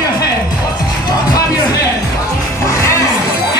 your head. Bob your head.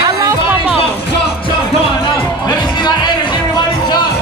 I lost my mama. Jump, jump, jump. Come on now. Let me see that energy. Everybody jump.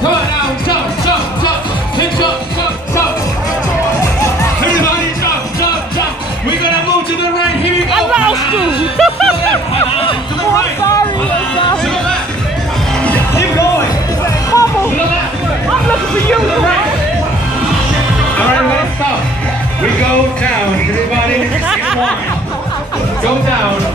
Come on now. Jump, jump, jump. Hit jump, jump, jump. Everybody jump, jump, jump. We're gonna move to the right. Here we go. I lost you.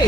I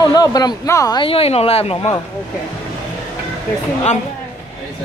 don't know, but I'm no, you ain't no lab no more. Okay. They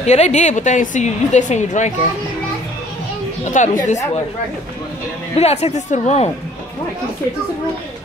yeah, they did, but they ain't see you. you they seen you drinking. I thought it was this one. We gotta take this to the room. Right, can you take this in the room?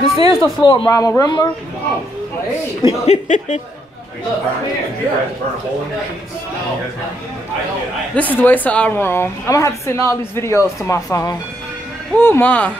This is the floor, Mama. Remember? Hey, look. This is the way to our room. I'm gonna have to send all these videos to my phone. Woo, ma.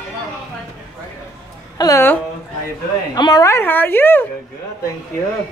Hello. How you doing? I'm all right. How are you? Good, good, thank you.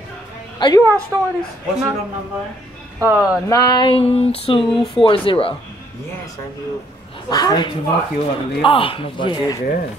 Are you our stories? What's your number? Uh, nine two four zero. Yes, I do. I try to knock you earlier. Oh, yeah.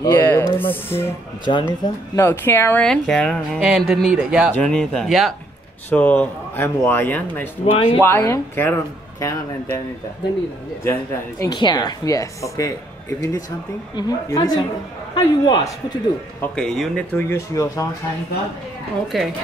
There. Oh, your Yes. must? No, Karen Karen and, and Danita. Yep. Jonathan. Yep. So, I'm Ryan. Nice to Ryan. meet you. Ryan. Karen, Karen and Danita. Danita, yes. Janita is And Karen. Yes. Okay, if you need something, Mhm. you How need do you, something? how you wash? What you do? Okay, you need to use your sunshine card. Okay.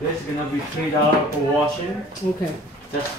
This is gonna be three dollars for washing. Okay. Just,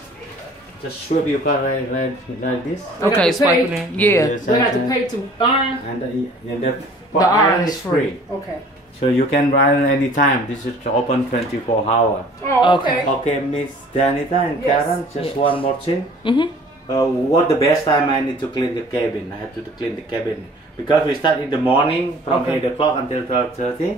just swipe your card like, like, like this. Okay, to swipe it in. Yeah. Yes, Do have to pay to iron? And, the, and the, The iron is free. Okay. So you can run anytime. This is open 24 hour. Oh, Okay. okay. Okay, Miss Danita and Yes. Karen, just Yes. one more thing. Mhm. Uh, what the best time I need to clean the cabin? I have to clean the cabin because we start in the morning from Okay. 8 o'clock until 12:30.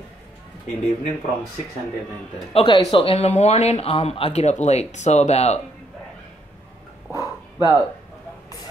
In the evening from 6 until 9:30. Okay, so in the morning, um, I get up late, so about about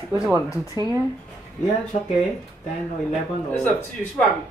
what you want to do? Ten? Yeah, it's okay. 10 or 11 or It's up to you. She probably,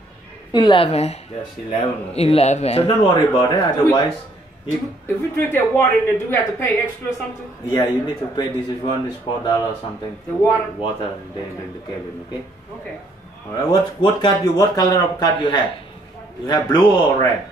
Eleven. Yes, 11. okay. Eleven. So don't worry about it. Otherwise, you, if we drink that water in there, do we have to pay extra or something? yeah, you need to pay. This is one is four dollars something. The water? Water in the, in the cabin. Okay. Okay. All right. What what card you? What color of card you have? You have blue or red?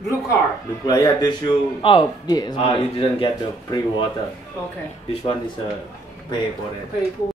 Blue card. Blue. color. Yeah, this you. Oh, yes. Ah, you didn't get the free water. Okay. This one is a pay for it. Pay for